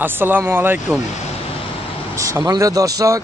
আসসালামু আলাইকুম। সম্মানিত দর্শক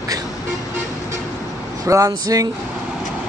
প্রাণ সিং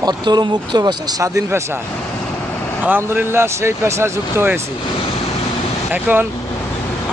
অর্থ হলো মুক্ত পেশা স্বাধীন পেশা। আলহামদুলিল্লাহ সেই পেশায় যুক্ত হয়েছি। এখন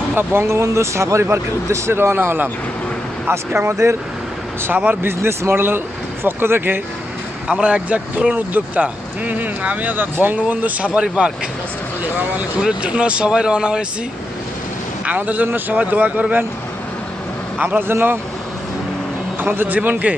আমরা বঙ্গবন্ধু সাফারি পার্কের উদ্দেশ্যে রওনা হলাম। আজকে আমাদের সাভার বিজনেস মডেলের পক্ষ থেকে আমরা একজাক তরুণ উদ্যোক্তা বঙ্গবন্ধু সাফারি পার্ক। ট্যুরের জন্য সবাই রওনা হয়েছি। আমাদের জন্য সবাই দোয়া করবেন। আমরা যেন আমাদের জীবনকে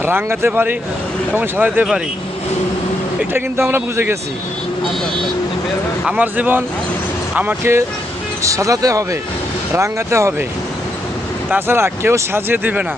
রাঙাতে পারি এবং সাজাইতে পারি। এটা কিন্তু আমরা বুঝে গেছি। আমার জীবন আমাকে সাজাতে হবে রাঙাতে হবে। তাছাড়া কেউ সাজিয়ে দিবে না,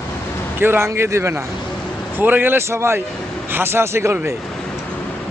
কেউ রাঙিয়ে দিবে না। পড়ে গেলে সবাই হাসাহাসি করবে।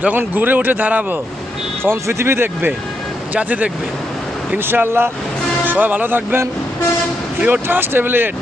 যখন ঘুরে উঠে দাঁড়াবো, তখন পৃথিবী দেখবে, জাতি দেখবে। ইনশাআল্লাহ সবাই ভালো থাকবেন। প্রিয় ট্রাস্ট এভিলিয়েট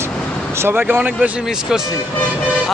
সবাইকে অনেক বেশি মিস করছি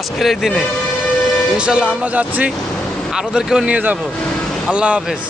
আজকের এই দিনে। ইনশাল্লাহ আমরা যাচ্ছি, আর ওদেরকেও নিয়ে যাব। আল্লাহ হাফেজ।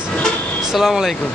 আসসালামু আলাইকুম।